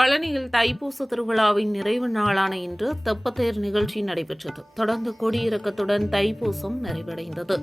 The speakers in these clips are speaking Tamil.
பழனியில் தைப்பூச திருவிழாவின் நிறைவு நாளான இன்று தெப்பத்தேர் நிகழ்ச்சி நடைபெற்றது. தொடர்ந்து கொடியிறக்கத்துடன் தைப்பூசம் நிறைவடைந்தது.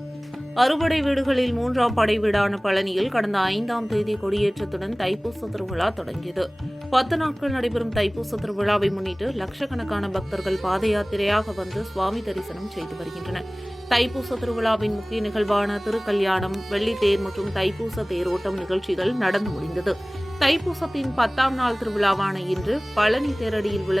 அறுபடை வீடுகளில் மூன்றாம் படை வீடான பழனியில் கடந்த ஐந்தாம் தேதி கொடியேற்றத்துடன் தைப்பூச திருவிழா தொடங்கியது. பத்து நாட்கள் நடைபெறும் தைப்பூச திருவிழாவை முன்னிட்டு லட்சக்கணக்கான பக்தர்கள் பாத யாத்திரையாக வந்து சுவாமி தரிசனம் செய்து வருகின்றனர். தைப்பூச திருவிழாவின் முக்கிய நிகழ்வான திருக்கல்யாணம் வெள்ளித்தேர் மற்றும் தைப்பூச தேரோட்டம் நிகழ்ச்சிகள் நடந்து முடிந்தது. தைப்பூசத்தின் பத்தாம் நாள் திருவிழாவான இன்று பழனி தேரடியில் உள்ள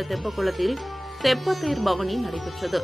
தெப்பக்குளத்தில் தெப்பத்தேர் பவனி நடைபெற்றது.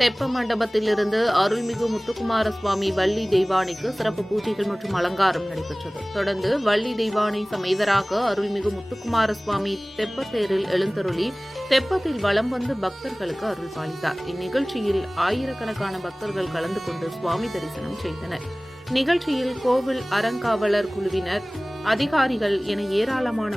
தெப்ப மண்டபத்திலிருந்து அருள்மிகு முத்துக்குமார சுவாமி வள்ளி தெய்வானைக்கு சிறப்பு பூஜைகள் மற்றும் அலங்காரம் நடைபெற்றது. தொடர்ந்து வள்ளி தெய்வானை சமேதராக அருள்மிகு முத்துக்குமார சுவாமி தெப்பத்தேரில் எழுந்தருளி தெப்பத்தில் வலம் வந்து பக்தர்களுக்கு அருள் பாலித்தார். இந்நிகழ்ச்சியில் ஆயிரக்கணக்கான பக்தர்கள் கலந்து கொண்டு சுவாமி தரிசனம் செய்தனர். நிகழ்ச்சியில் கோவில் அறங்காவலர் குழுவினர் அதிகாரிகள் என ஏராளமான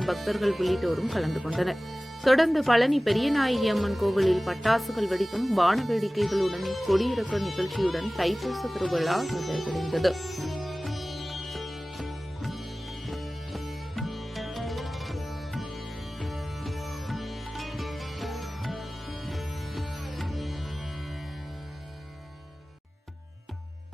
பக்தர்கள் உள்ளிட்டோரும் கலந்து கொண்டனர். தொடர்ந்து பழனி பெரியநாயகி அம்மன் கோவிலில் பட்டாசுகள் வெடிக்கும் வான வேடிக்கைகளுடன் கொடியிறக்க நிகழ்ச்சியுடன் தைப்பூச திருவிழா நிறைவடைந்தது.